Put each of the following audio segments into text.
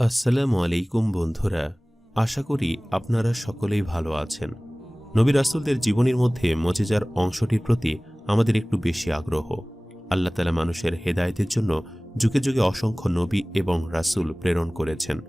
আসসালামু আলাইকুম বন্ধুরা, আশা করি আপনারা সকলেই ভালো আছেন। নবী রাসুলদের জীবনীর মধ্যে মজেজার অংশটির প্রতি আমাদের একটু বেশি আগ্রহ। আল্লাহ তালা মানুষের হেদায়েতের জন্য যুগে যুগে অসংখ্য নবী এবং রাসূল প্রেরণ করেছেন।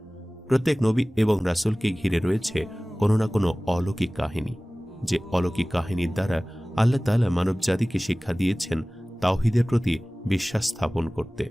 প্রত্যেক নবী এবং রাসূলকে ঘিরে রয়েছে কোনো না কোনো অলৌকিক কাহিনী। যে অলৌকিক কাহিনীর দ্বারা আল্লাহ তালা মানবজাতিকে শিক্ষা দিয়েছেন তাওহিদের প্রতি বিশ্বাস স্থাপন করতে।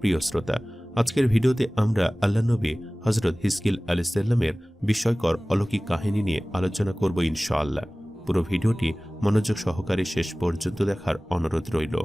প্রিয় শ্রোতা আজকের ভিডিওতে আমরা আল্লাহ নবী হজরত হিসকিল আলিসাল্লামের বিস্ময়কর অলৌকিক কাহিনী নিয়ে আলোচনা করব ইনশাআল্লাহ। পুরো ভিডিওটি মনোযোগ সহকারে শেষ পর্যন্ত দেখার অনুরোধ রইল।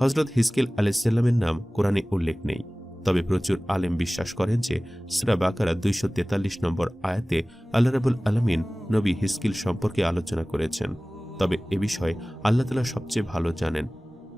হজরত হিসকিল আলাইসাল্লামের নাম কোরআনে উল্লেখ নেই। তবে প্রচুর আলেম বিশ্বাস করেন যে সুরা বাকারা দুইশো তেতাল্লিশ নম্বর আয়াতে আল্লাহ রাবুল আলমিন নবী হিসকিল সম্পর্কে আলোচনা করেছেন। তবে এ বিষয়ে আল্লাহ তালা সবচেয়ে ভালো জানেন।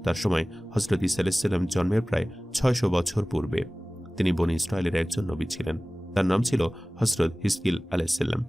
তার সময় হজরত ইসা আলাইসাল্লাম জন্মের প্রায় ছয়শো বছর পূর্বে। তিনি বনি ইসরায়েলের একজন নবী ছিলেন। তার নাম ছিল হজরত হিসকিল আলাইসাল্লাম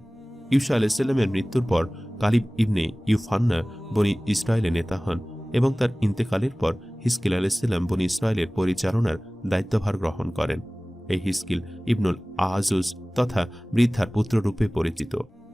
ইউসা আলাইসাল্লামের মৃত্যুর পর কালিব ইবনে ইউফান্না বনি ইসরায়েলের নেতা হন এবং তার ইন্তেকালের পর হিসকিল আলাইসাল্লাম বনি ইসরায়েলের পরিচালনার দায়িত্বভার গ্রহণ করেন। এই হিসকিল ইবনুল আজুজ তথা বৃদ্ধার পুত্ররূপে পরিচিত,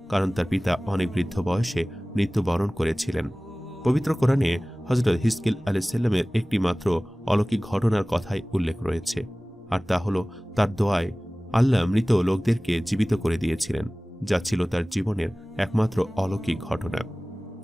কারণ তার পিতা অনেক বৃদ্ধ বয়সে মৃত্যুবরণ করেছিলেন। পবিত্র কোরআনে হজরত হিসকিল আলাইসাল্লামের একটি মাত্র অলৌকিক ঘটনার কথাই উল্লেখ রয়েছে। আর তা হল তার দোয়ায় আল্লাহ মৃত লোকদেরকে জীবিত করে দিয়েছিলেন, যা ছিল তার জীবনের একমাত্র অলৌকিক ঘটনা।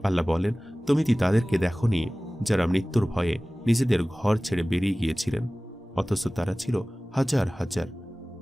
আল্লাহ বলেন, তুমি কি তাদেরকে দেখনি যারা মৃত্যুর ভয়ে নিজেদের ঘর ছেড়ে বেরিয়ে গিয়েছিলেন? অথচ তারা ছিল হাজার হাজার।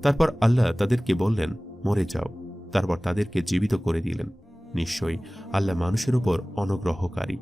তারপর আল্লাহ তাদেরকে বললেন, মরে যাও। তারপর তাদেরকে জীবিত করে দিলেন। নিশ্চয়ই আল্লাহ মানুষের উপর অনুগ্রহকারী।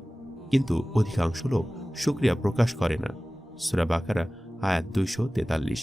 কিন্তু অধিকাংশ লোক সুক্রিয়া প্রকাশ করে না। সুরা বাকারা, আয়াত দুইশো তেতাল্লিশ।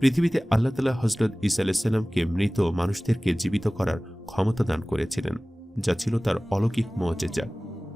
পৃথিবীতে আল্লাহ তালা হজরত ইসা আলাইসাল্লামকে মৃত মানুষদেরকে জীবিত করার ক্ষমতা দান করেছিলেন, যা ছিল তার অলৌকিক মজেজা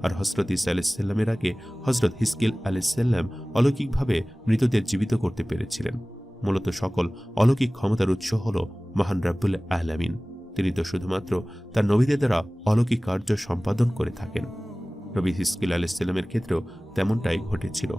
আর হজরত ইসা আলাইসাল্লামের আগে হজরত হিসকিল আলাইসাল্লাম অলৌকিকভাবে মৃতদের জীবিত করতে পেরেছিলেন। মূলত সকল অলৌকিক ক্ষমতার উৎস হল মহান রাব্বুল আহলামিন তিনি তো শুধুমাত্র তার নবীদের দ্বারা অলৌকিক কার্য সম্পাদন করে থাকেন। নবী হিসকিল আলাইসাল্লামের ক্ষেত্রেও তেমনটাই ঘটেছিল।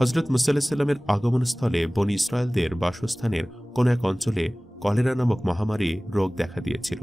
হজরত মুসাল্লামের আগমনস্থলে বনি ইসরায়েলদের বাসস্থানের কোন এক অঞ্চলে কলেরা নামক মহামারী রোগ দেখা দিয়েছিল।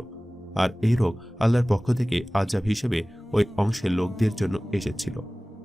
আর এই রোগ আল্লাহর পক্ষ থেকে আজাব হিসেবে ওই অংশের লোকদের জন্য এসেছিল।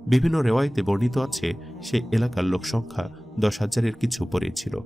বিভিন্ন রেওয়ায়তে বর্ণিত আছে সেই এলাকার লোকসংখ্যা দশ হাজারের কিছু উপরেই ছিল।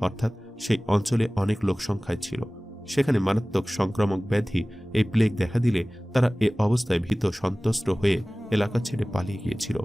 অর্থাৎ সেই অঞ্চলে অনেক লোকসংখ্যায় ছিল। সেখানে মারাত্মক সংক্রামক ব্যাধি, এই প্লেগ দেখা দিলে তারা এ অবস্থায় ভীত সন্ত্রস্ত হয়ে এলাকা ছেড়ে পালিয়ে গিয়েছিল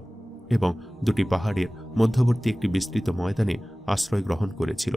এবং দুটি পাহাড়ের মধ্যবর্তী একটি বিস্তৃত ময়দানে আশ্রয় গ্রহণ করেছিল।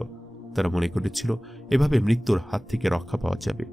তারা মনে করেছিল, এভাবে মৃত্যুর হাত থেকে রক্ষা পাওয়া যাবে।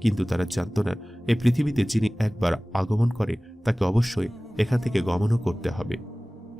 কিন্তু তারা জানত না এই পৃথিবীতে যিনি একবার আগমন করে, তাকে অবশ্যই এখান থেকে গমনও করতে হবে।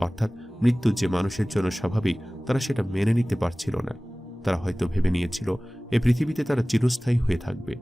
অর্থাৎ মৃত্যু যে মানুষের জন্য স্বাভাবিক, তারা সেটা মেনে নিতে পারছিল না। তারা হয়তো ভেবে নিয়েছিল, এ পৃথিবীতে তারা চিরস্থায়ী হয়ে থাকবে,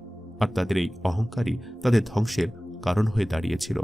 আর তাদের এই অহংকারই তাদের ধ্বংসের কারণ হয়ে দাঁড়িয়েছিল।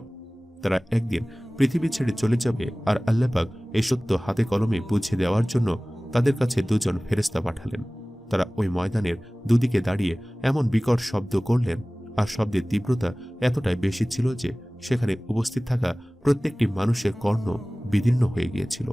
তারা একদিন পৃথিবী ছেড়ে চলে যাবে আর আল্লাপাক এই সত্য হাতে কলমে বুঝে দেওয়ার জন্য তাদের কাছে দুজন ফেরেস্তা পাঠালেন। তারা ওই ময়দানের দুদিকে দাঁড়িয়ে এমন বিকট শব্দ করলেন, আর শব্দের তীব্রতা এতটাই বেশি ছিল যে সেখানে উপস্থিত থাকা প্রত্যেকটি মানুষের কর্ণ বিদীর্ণ হয়ে গিয়েছিল।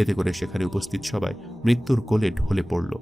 এতে করে সেখানে উপস্থিত সবাই মৃত্যুর কোলে ঢলে পড়ল।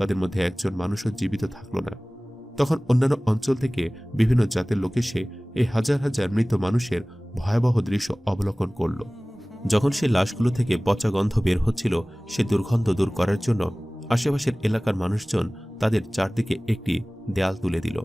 তাদের মধ্যে একজন মানুষও জীবিত থাকল না। তখন অন্যান্য অঞ্চল থেকে বিভিন্ন জাতের লোক এসে এই হাজার হাজার মৃত মানুষের ভয়াবহ দৃশ্য অবলোকন করল। যখন সে লাশগুলো থেকে পচা গন্ধ বের হচ্ছিল, সে দুর্গন্ধ দূর করার জন্য আশেপাশের এলাকার মানুষজন তাদের চারদিকে একটি দেয়াল তুলে দিল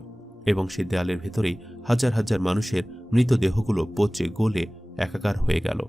এবং সেই দেয়ালের ভেতরেই হাজার হাজার মানুষের মৃতদেহগুলো পচে গলে একাকার হয়ে গেল।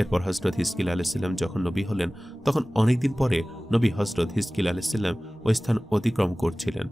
এরপর হজরত হিসকিল আলাইসাল্লাম যখন নবী হলেন, তখন অনেকদিন পরে নবী হজরত হিসকিল আলাইসাল্লাম ওই স্থান অতিক্রম করছিলেন।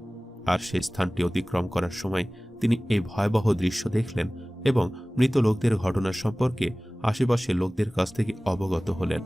আর সেই স্থানটি অতিক্রম করার সময় তিনি এই ভয়াবহ দৃশ্য দেখলেন এবং মৃত লোকদের ঘটনার সম্পর্কে আশেপাশের লোকদের কাছ থেকে অবগত হলেন।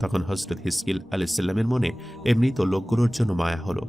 তখন হজরত হিসকিল আলাইসাল্লামের মনে এই মৃত লোকগুলোর জন্য মায়া হলো।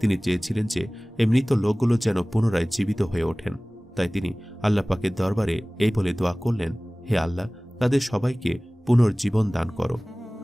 তিনি চেয়েছিলেন যে এই মৃত লোকগুলো যেন পুনরায় জীবিত হয়ে ওঠেন। তাই তিনি আল্লাহ পাকের দরবারে এই বলে দোয়া করলেন, হে আল্লাহ, তাদের সবাইকে পুনর্জীবন দান করো।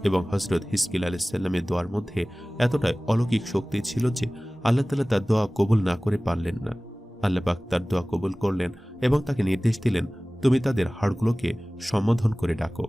এবং হজরত হিসকিল আলাইসাল্লামের দোয়ার মধ্যে এতটাই অলৌকিক শক্তি ছিল যে আল্লাহ তালা তার দোয়া কবুল না করে পারলেন না। আল্লাহবাক তার দোয়া কবুল করলেন এবং তাকে নির্দেশ দিলেন, তুমি তাদের হাড়গুলোকে সম্বোধন করে ডাকো।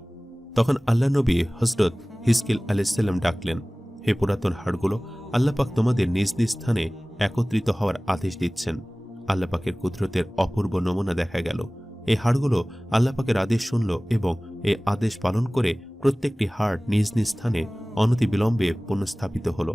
তখন আল্লাহ নবী হজরত হিসকিল আলাইসাল্লাম ডাকলেন, হে পুরাতন হাড়গুলো আল্লাপাক তোমাদের নিজ নিজ স্থানে একত্রিত হওয়ার আদেশ দিচ্ছেন। আল্লাপাকের কুদরতের অপূর্ব নমুনা দেখা গেল। এই হাড়গুলো আল্লাপাকের আদেশ শুনল এবং এই আদেশ পালন করে প্রত্যেকটি হাড় নিজ নিজ স্থানে অনতিবিলম্বে পুনঃস্থাপিত হল।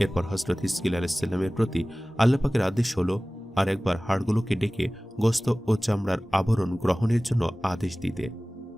এরপর হজরত ইসকিল আলাইসাল্লামের প্রতি আল্লাপাকের আদেশ হল, আর একবার হাড়গুলোকে ডেকে গোস্ত ও চামড়ার আবরণ গ্রহণের জন্য আদেশ দিতে।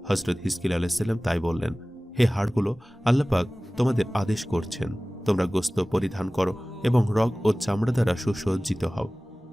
হজরত হিসকিল আলাইসাল্লাম তাই বললেন, হে হাড়গুলো আল্লাপাক তোমাদের আদেশ করছেন, তোমরা গোস্ত পরিধান করো এবং রগ ও চামড়া দ্বারা সুসজ্জিত হও।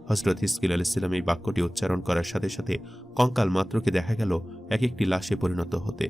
হজরত হিসকিল আলাইসাল্লাম এই বাক্যটি উচ্চারণ করার সাথে সাথে কঙ্কাল মাত্রকে দেখা গেল এক একটি লাশে পরিণত হতে।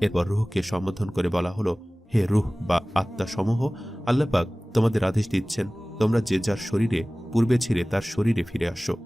এরপর রুহকে সম্বোধন করে বলা হলো, হে রুহ বা আত্মা সমূহ আল্লাপাক তোমাদের আদেশ দিচ্ছেন, তোমরা যে যার শরীরে, পূর্বে ছিঁড়ে তার শরীরে ফিরে আসো।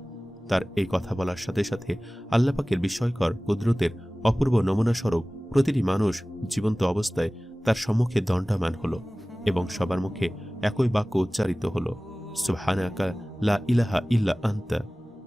তার এই কথা বলার সাথে সাথে আল্লাপাকের বিস্ময়কর কুদরতের অপূর্ব নমুনাস্বরূপ প্রতিটি মানুষ জীবন্ত অবস্থায় তার সম্মুখে দণ্ডামান হল এবং সবার মুখে একই বাক্য উচ্চারিত হল। সুবহানাকা লা ইলাহা ইল্লা আন্তা।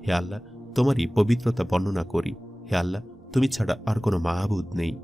হে আল্লাহ, তোমারই পবিত্রতা বর্ণনা করি। হে আল্লাহ, তুমি ছাড়া আর কোনো মাহবুদ নেই।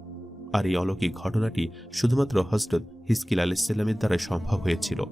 আর এই অলৌকিক ঘটনাটি শুধুমাত্র হজরত হিসকিল আলাইসাল্লামের দ্বারাই সম্ভব হয়েছিল।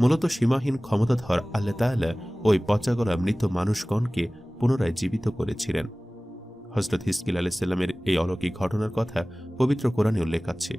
মূলত সীমাহীন ক্ষমতাধর আল্লাহ তাআলা ওই পচাগলা মৃত মানুষগণকে পুনরায় জীবিত করেছিলেন। হজরত হিসকিল আলাইসাল্লামের এই অলৌকিক ঘটনার কথা পবিত্র কোরআনে উল্লেখ আছে।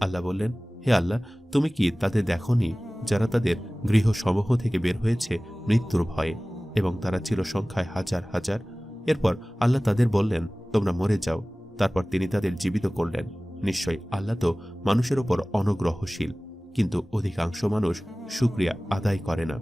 আল্লাহ বললেন, হে আল্লাহ, তুমি কি তাদের দেখনি? যারা তাদের গৃহসমূহ থেকে বের হয়েছে মৃত্যুর ভয়ে, এবং তারা ছিল সংখ্যায় হাজার হাজার। এরপর আল্লাহ তাদের বললেন, তোমরা মরে যাও। তারপর তিনি তাদের জীবিত করলেন। নিশ্চয়ই আল্লাহ তো মানুষের ওপর অনুগ্রহশীল, কিন্তু অধিকাংশ মানুষ সুক্রিয়া আদায় করে না।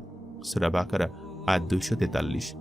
সুরা বাকারা, আয়াত দুইশো তেতাল্লিশ।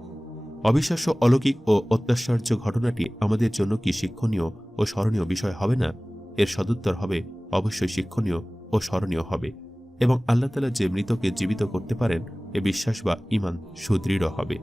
অবিশ্বাস্য, অলৌকিক ও অত্যাশ্চর্য ঘটনাটি আমাদের জন্য কি শিক্ষণীয় ও স্মরণীয় বিষয় হবে না? এর সদুত্তর হবে, অবশ্যই শিক্ষণীয় ও স্মরণীয় হবে। এবং আল্লাহ তালা যে মৃতকে জীবিত করতে পারেন, এ বিশ্বাস বা ইমান সুদৃঢ় হবে।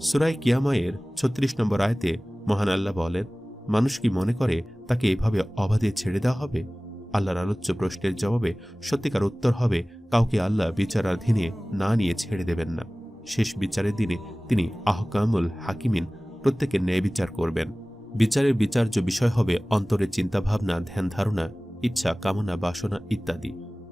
সুরাই কিয়ামায়ের ছত্রিশ নম্বর আয়তে মহান আল্লাহ বলেন, মানুষ কি মনে করে তাকে এভাবে অবাধে ছেড়ে দেওয়া হবে? আল্লাহর আলোচ্য প্রশ্নের জবাবে সত্যিকার উত্তর হবে, কাউকে আল্লাহ বিচারাধীনে না নিয়ে ছেড়ে দেবেন না। শেষ বিচারের দিনে তিনি আহকামুল হাকিমিন, প্রত্যেকের ন্যায় বিচার করবেন। বিচারের বিচার্য বিষয় হবে অন্তরের চিন্তাভাবনা ধ্যান ধারণা ইচ্ছা কামনা বাসনা ইত্যাদি।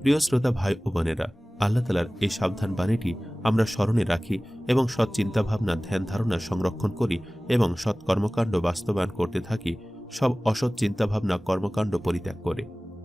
প্রিয় শ্রোতা ভাই ও বোনেরা, আল্লাহ তালার এই সাবধান বাণীটি আমরা স্মরণে রাখি এবং সৎ চিন্তাভাবনা, ধ্যান ধারণা সংরক্ষণ করি এবং সৎ কর্মকাণ্ড বাস্তবায়ন করতে থাকি, সব অসৎ চিন্তাভাবনা কর্মকাণ্ড পরিত্যাগ করে।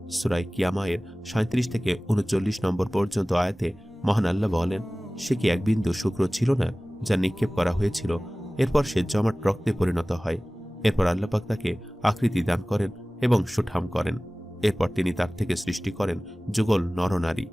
সুরাই কিয়ামায়ের সাঁত্রিশ থেকে উনচল্লিশ নম্বর পর্যন্ত আয়াতে মহান আল্লাহ বলেন, সে কি এক বিন্দু শুক্র ছিল না যা নিক্ষেপ করা হয়েছিল? এরপর সে জমাট রক্তে পরিণত হয়। এরপর আল্লাপাক তাকে আকৃতি দান করেন এবং সুঠাম করেন। এরপর তিনি তার থেকে সৃষ্টি করেন যুগল নরনারী।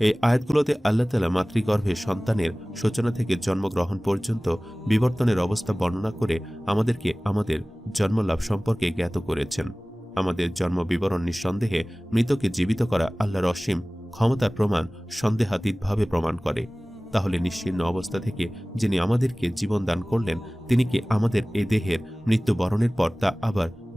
এই আয়াতগুলোতে আল্লাহ তালা মাতৃগর্ভে সন্তানের সূচনা থেকে জন্মগ্রহণ পর্যন্ত বিবর্তনের অবস্থা বর্ণনা করে আমাদেরকে আমাদের জন্মলাভ সম্পর্কে জ্ঞাত করেছেন। আমাদের জন্ম বিবরণ নিঃসন্দেহে মৃতকে জীবিত করা আল্লাহর অসীম ক্ষমতার প্রমাণ সন্দেহাতীতভাবে প্রমাণ করে। তাহলে নিশ্চিন্ন অবস্থা থেকে যিনি আমাদেরকে জীবন দান করলেন, তিনি কি আমাদের এ দেহের মৃত্যুবরণের পর তা আবার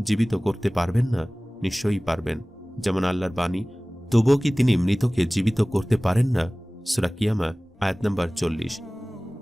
জীবিত করতে পারবেন না? নিশ্চয়ই পারবেন। যেমন আল্লাহর বাণী, তবুও কি তিনি মৃতকে জীবিত করতে পারেন না? সুরাকিয়ামা আয়াত নম্বর চল্লিশ।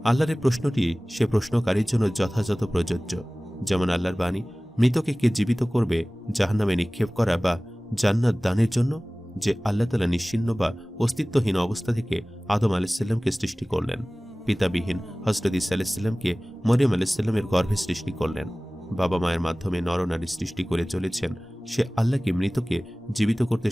আল্লাহর এই প্রশ্নটি সে প্রশ্নকারীর জন্য যথাযথ প্রযোজ্য। যেমন আল্লাহর বাণী, মৃতকে কে জীবিত করবে জাহান্নামে নিক্ষেপ করা বা জান্নাত দানের জন্য? যে আল্লাহ তালা নিশ্চিন্ন বা অস্তিত্বহীন অবস্থা থেকে আদম আলাইসাল্লামকে সৃষ্টি করলেন। পিতাবিহীন হজরত ইসা আলাইসাল্লামকে মরিয়ম আলাইসাল্লামের গর্ভে সৃষ্টি করলেন। বাবা মায়ের মাধ্যমে নরনারী সৃষ্টি করে চলেছেন। সে আল্লাহকে মৃতকে জীবিত করতে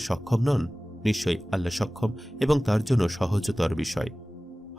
সক্ষম নন, নিশ্চয়ই আল্লাহ সক্ষম এবং তার জন্য সহজতর বিষয়।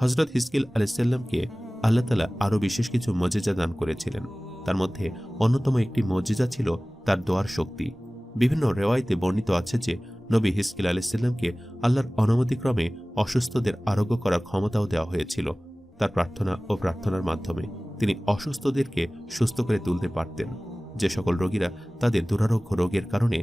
হজরত হিসকিল আলাইসাল্লামকে আল্লাহ তালা আরও বিশেষ কিছু মজেজা দান করেছিলেন। তার মধ্যে অন্যতম একটি মজেজা ছিল তার দোয়ার শক্তি। বিভিন্ন রেওয়ায়তে বর্ণিত আছে যে, নবী হিসকিল আলাইসাল্লামকে আল্লাহর অনুমতিক্রমে অসুস্থদের আরোগ্য করার ক্ষমতাও দেওয়া হয়েছিল। তার প্রার্থনা ও প্রার্থনার মাধ্যমে তিনি অসুস্থদেরকে সুস্থ করে তুলতে পারতেন। যে সকল রোগীরা তাদের দুরারোগ্য রোগের কারণে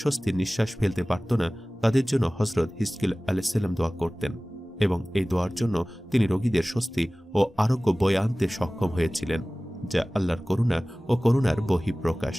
স্বস্তির নিঃশ্বাস ফেলতে পারত না, তাদের জন্য হজরত হিসকিল আলাইসাল্লাম দোয়া করতেন এবং এই দোয়ার জন্য তিনি রোগীদের স্বস্তি ও আরোগ্য বয়ে আনতে সক্ষম হয়েছিলেন, যা আল্লাহর করুণা ও করুণার বহিঃপ্রকাশ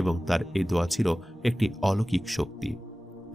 এবং তার এই দোয়া ছিল একটি অলৌকিক শক্তি।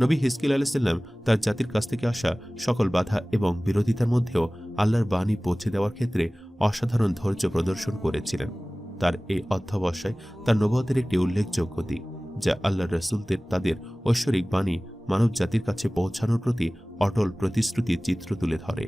নবী হিসকিল আলাইসাল্লাম তার জাতির কাছ থেকে আসা সকল বাধা এবং বিরোধিতার মধ্যেও আল্লাহর বাণী পৌঁছে দেওয়ার ক্ষেত্রে অসাধারণ ধৈর্য প্রদর্শন করেছিলেন। তার এই অধ্যবসায় তার নবতের একটি উল্লেখযোগ্য দিক, যা আল্লাহ রসুলদের তাদের ঐশ্বরিক বাণী মানব জাতির কাছে পৌঁছানোর প্রতি অটল প্রতিশ্রুতির চিত্র তুলে ধরে।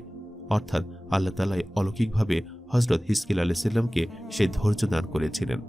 অর্থাৎ আল্লাহ তালাই অলৌকিকভাবে হজরত হিসকিল আলাইসাল্লামকে সেই ধৈর্য দান করেছিলেন।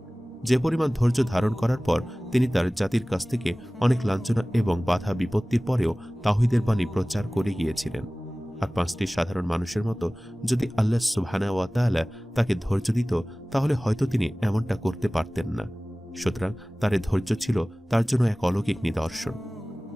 যে পরিমাণ ধৈর্য ধারণ করার পর তিনি তার জাতির কাছ থেকে অনেক লাঞ্ছনা এবং বাধা বিপত্তির পরেও তাহিদের বাণী প্রচার করে গিয়েছিলেন। আর পাঁচটি সাধারণ মানুষের মতো যদি আল্লাহ সুবহানা ওয়া তাআলা তাকে ধৈর্য দিত, তাহলে হয়তো তিনি এমনটা করতে পারতেন না। সুতরাং তার ধৈর্য ছিল তার জন্য এক অলৌকিক নিদর্শন।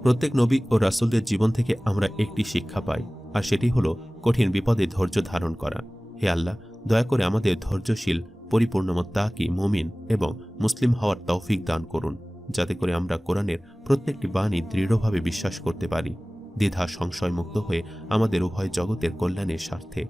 প্রত্যেক নবী ও রাসুলদের জীবন থেকে আমরা একটি শিক্ষা পাই, আর সেটি হলো কঠিন বিপদে ধৈর্য ধারণ করা। হে আল্লাহ, দয়া করে আমাদের ধৈর্যশীল পরিপূর্ণমত্তাকি মুমিন এবং মুসলিম হওয়ার তৌফিক দান করুন, যাতে করে আমরা কোরআনের প্রত্যেকটি বাণী দৃঢ়ভাবে বিশ্বাস করতে পারি। দ্বিধা সংশয়মুক্ত হয়ে আমাদের উভয় জগতের কল্যাণের স্বার্থে।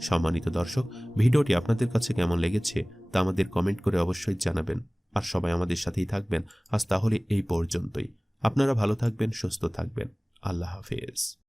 সম্মানিত দর্শক, ভিডিওটি আপনাদের কাছে কেমন লেগেছে তা আমাদের কমেন্ট করে অবশ্যই জানাবেন। আর সবাই আমাদের সাথেই থাকবেন। আজ তাহলে এই পর্যন্তই। আপনারা ভালো থাকবেন, সুস্থ থাকবেন। আল্লাহ হাফেজ।